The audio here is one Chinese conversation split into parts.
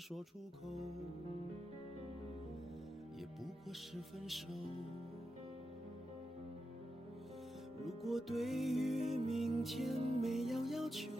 说出口？也不过是分手。如果对于明天没有要求，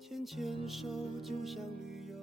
牵牵手就像旅游，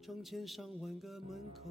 成千上万个门口，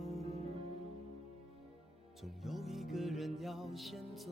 总有一个人要先走。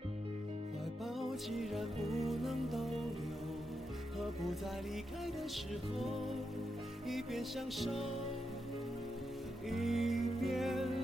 怀抱既然不能逗留，不再离开的时候，一边享受，一边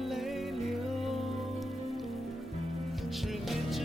泪流。十年之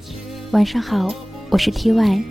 前，晚上好，我是 T Y，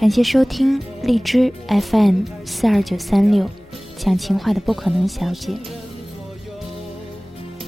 感谢收听荔枝 FM 四二九三六，讲情话的不可能小姐。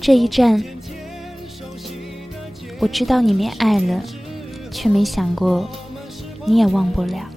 这一站，我知道你恋爱了，却没想过你也忘不了。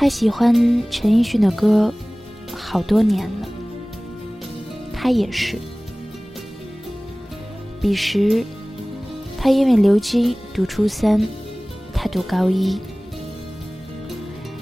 他喜欢陈奕迅的歌好多年了，他也是。彼时，他因为留级读初三，他读高一。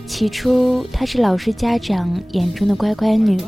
起初，她是老师家长眼中的乖乖女，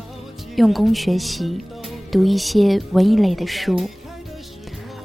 用功学习，读一些文艺类的书，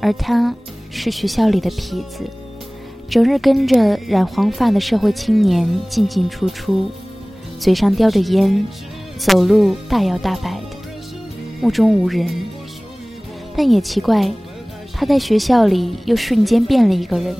而他是学校里的痞子。整日跟着染黄发的社会青年进进出出，嘴上叼着烟，走路大摇大摆的，目中无人。但也奇怪，他在学校里又瞬间变了一个人，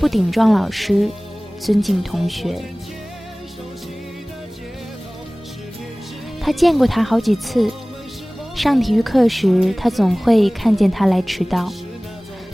不顶撞老师，尊敬同学。他见过他好几次，上体育课时，他总会看见他来迟到。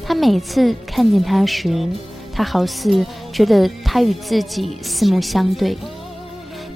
他每次看见他时，他好似觉得他与自己四目相对，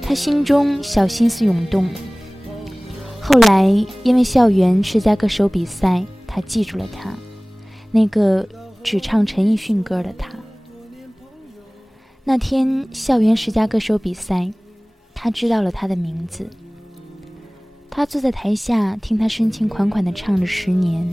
他心中小心思涌动。后来因为校园十佳歌手比赛，他记住了他，那个只唱陈奕迅歌的他。那天校园十佳歌手比赛，他知道了他的名字。他坐在台下听他深情款款地唱着《十年》，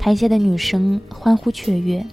台下的女生欢呼雀跃。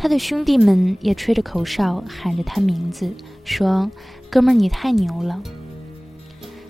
他的兄弟们也吹着口哨，喊着他名字，说：“哥们儿，你太牛了。”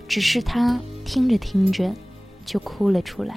只是他听着听着，就哭了出来。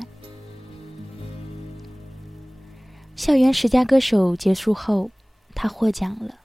校园十佳歌手结束后，他获奖了。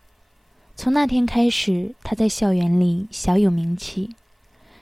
从那天开始，他在校园里小有名气，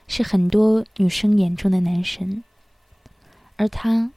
是很多女生眼中的男神。而他，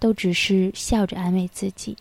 都只是笑着安慰自己。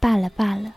罢了罢了，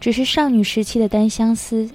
只是少女时期的单相思，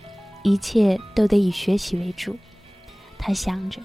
一切都得以学习为主。他想着，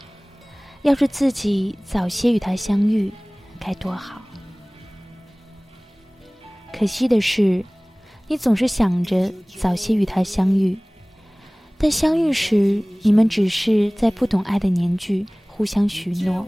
要是自己早些与他相遇，该多好。可惜的是，你总是想着早些与他相遇，但相遇时，你们只是在不懂爱的年纪互相许诺。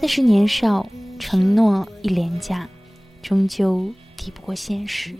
那是年少，承诺一廉价，终究。抵不过现实。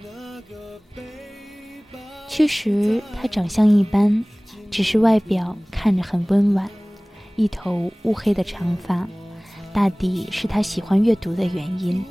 其实他长相一般，只是外表看着很温婉，一头乌黑的长发，大抵是他喜欢阅读的原因。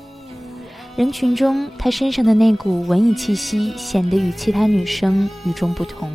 人群中，他身上的那股文艺气息显得与其他女生与众不同。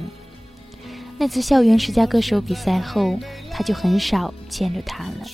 那次校园十佳歌手比赛后，他就很少见着他了。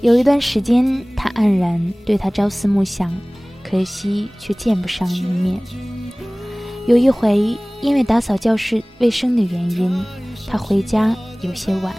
有一段时间，他黯然对他朝思暮想。可惜却见不上一面。有一回，因为打扫教室卫生的原因，他回家有些晚。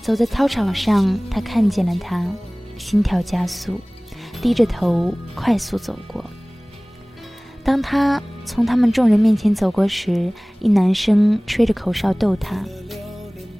走在操场上，他看见了他，心跳加速，低着头快速走过。当他从他们众人面前走过时，一男生吹着口哨逗他，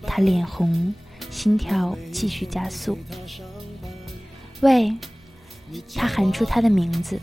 他脸红，心跳继续加速。喂。他喊出他的名字，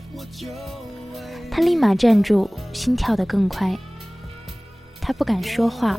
他立马站住，心跳得更快。他不敢说话，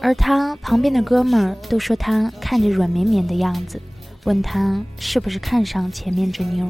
而他旁边的哥们儿都说他看着软绵绵的样子，问他是不是看上前面这妞。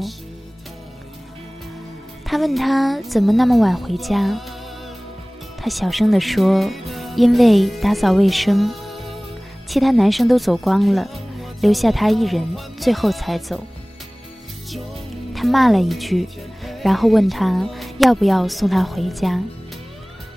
他问他怎么那么晚回家，他小声地说：“因为打扫卫生，其他男生都走光了，留下他一人，最后才走。”他骂了一句，然后问他要不要送他回家，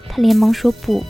他连忙说不。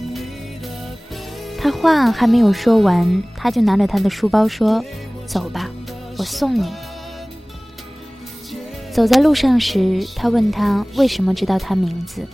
他话还没有说完，他就拿着他的书包说：“走吧，我送你。”走在路上时，他问他为什么知道他名字。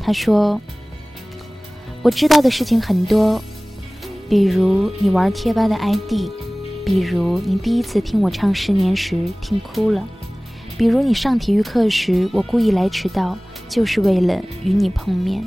他说：“我知道的事情很多，比如你玩贴吧的 ID，比如你第一次听我唱《十年》时听哭了，比如你上体育课时我故意来迟到，就是为了与你碰面。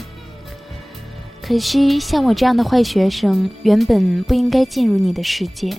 可惜像我这样的坏学生，原本不应该进入你的世界，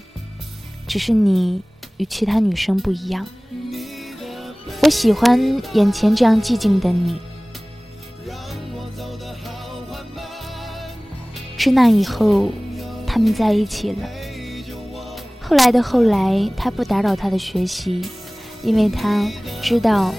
只是你与其他女生不一样。”我喜欢眼前这样寂静的你。自那以后，他们在一起了。后来的后来，他不打扰他的学习，因为他知道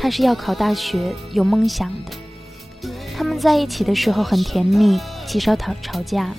他是要考大学，有梦想的。他们在一起的时候很甜蜜，极少吵吵架。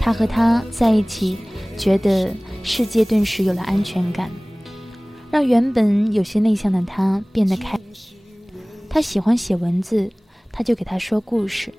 他和他在一起，觉得世界顿时有了安全感。让原本有些内向的他变得开。他喜欢写文字，他就给他说故事。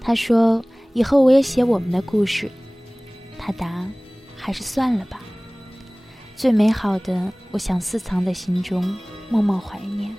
他说：“以后我也写我们的故事。”他答：“还是算了吧。”最美好的，我想私藏在心中，默默怀念。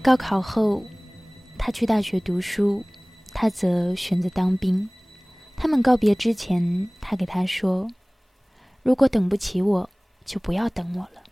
高考后，他去大学读书，他则选择当兵。他们告别之前，他给他说：“如果等不起我，就不要等我了。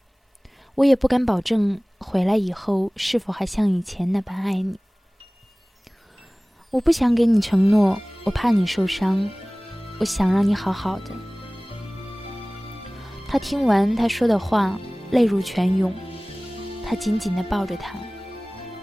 我也不敢保证回来以后是否还像以前那般爱你。我不想给你承诺，我怕你受伤。我想让你好好的。”他听完他说的话，泪如泉涌。他紧紧地抱着他，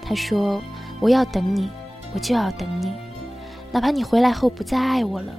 他说：“我要等你，我就要等你。”哪怕你回来后不再爱我了，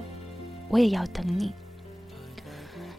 我也要等你。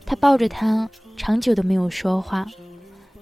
他抱着他，长久的没有说话。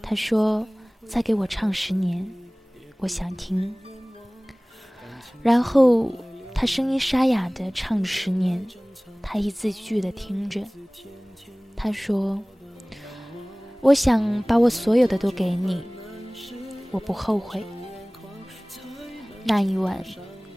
他说：“再给我唱十年，我想听。”然后他声音沙哑的唱十年，他一字一句的听着。他说：“我想把我所有的都给你，我不后悔。”那一晚。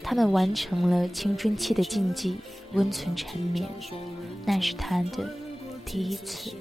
他们完成了青春期的禁忌，温存缠绵，那是他的第一次。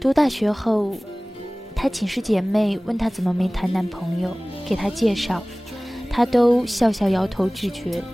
读大学后，他寝室姐妹问他怎么没谈男朋友，给他介绍，他都笑笑摇头拒绝。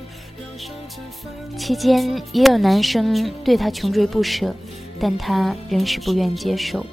期间也有男生对他穷追不舍，但他仍是不愿接受，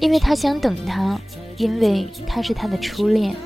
因为他想等他，因为他是他的初恋。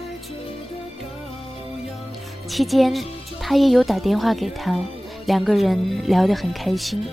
期间，他也有打电话给他，两个人聊得很开心，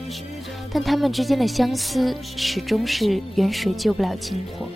但他们之间的相思始终是远水救不了近火。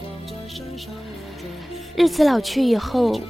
日子老去以后，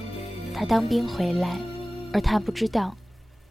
他当兵回来，而他不知道，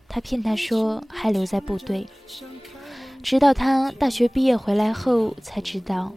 他骗他说还留在部队，直到他大学毕业回来后才知道，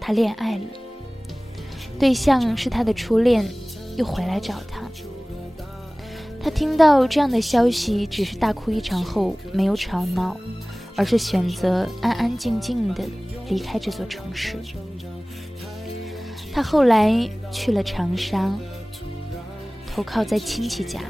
他恋爱了，对象是他的初恋，又回来找他。他听到这样的消息，只是大哭一场后没有吵闹，而是选择安安静静的离开这座城市。他后来去了长沙，投靠在亲戚家。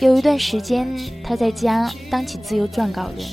有一段时间，他在家当起自由撰稿人，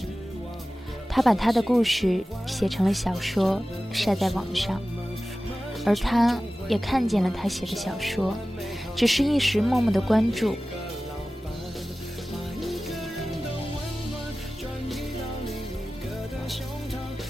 他把他的故事写成了小说，晒在网上，而他也看见了他写的小说。只是一时默默的关注，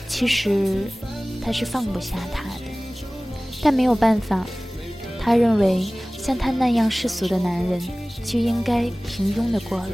其实他是放不下他的，但没有办法。他认为像他那样世俗的男人就应该平庸的过了，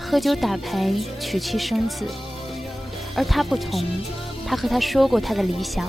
喝酒打牌，娶妻生子。而他不同，他和他说过他的理想，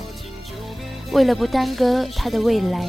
为了不耽搁他的未来。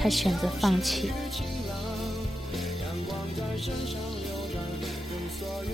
他选择放弃。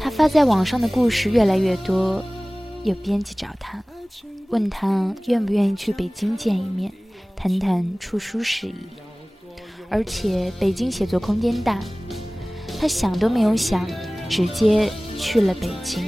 他发在网上的故事越来越多，有编辑找他，问他愿不愿意去北京见一面，谈谈出书事宜。而且北京写作空间大，他想都没有想，直接去了北京。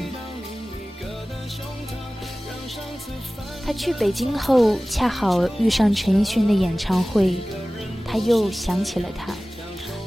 他去北京后，恰好遇上陈奕迅的演唱会，他又想起了他，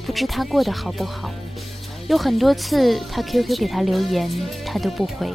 不知他过得好不好。有很多次他 QQ 给他留言，他都不回。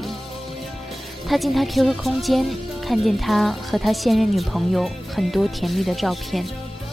他进他 QQ 空间，看见他和他现任女朋友很多甜蜜的照片，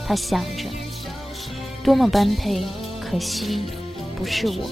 他想着。多么般配，可惜不是我。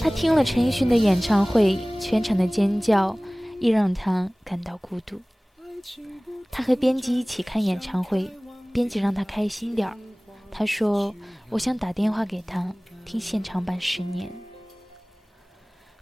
他听了陈奕迅的演唱会，全场的尖叫亦让他感到孤独。他和编辑一起看演唱会，编辑让他开心点儿。他说：“我想打电话给他听现场版《十年》。”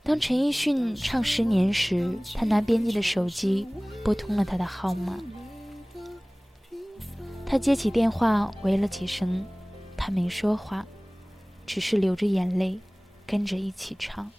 当陈奕迅唱《十年》时，他拿编辑的手机拨通了他的号码。他接起电话，喂了几声，他没说话，只是流着眼泪，跟着一起唱。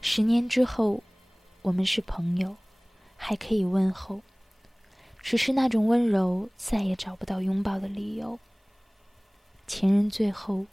十年之后，我们是朋友，还可以问候，只是那种温柔再也找不到拥抱的理由。情人最后，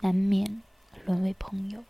难免沦为朋友。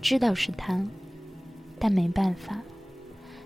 知道是他，但没办法。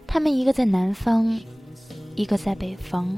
他们一个在南方，一个在北方。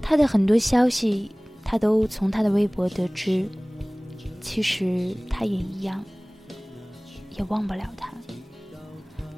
他的很多消息，他都从他的微博得知。其实他也一样，也忘不了他。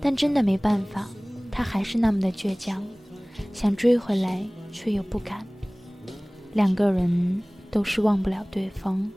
但真的没办法，他还是那么的倔强，想追回来却又不敢。两个人都是忘不了对方。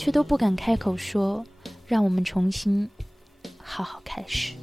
却都不敢开口说，让我们重新好好开始。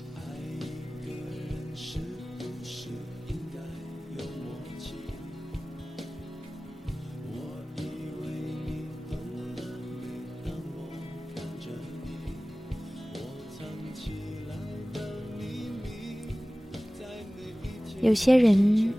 有些人，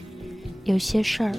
有些事儿，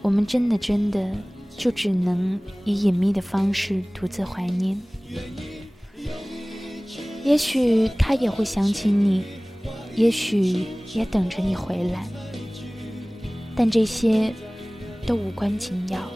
我们真的真的。就只能以隐秘的方式独自怀念。也许他也会想起你，也许也等着你回来，但这些都无关紧要。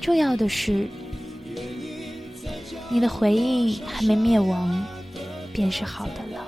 重要的是，你的回忆还没灭亡，便是好的了。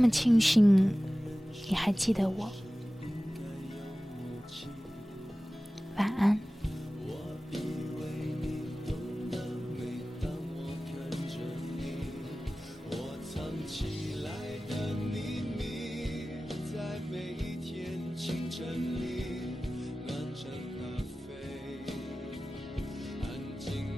那么庆幸，你还记得我。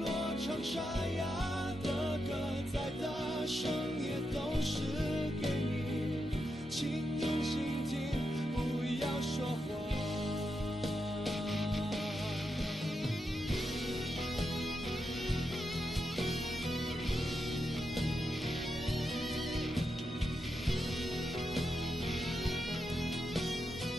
落成沙哑的歌，在大声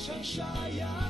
像沙哑。